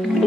I'll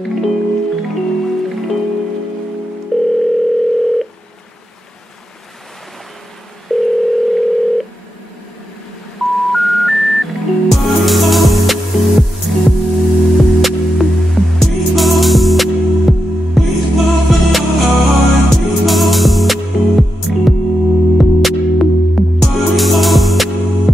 you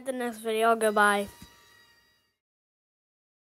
at the next video. Goodbye.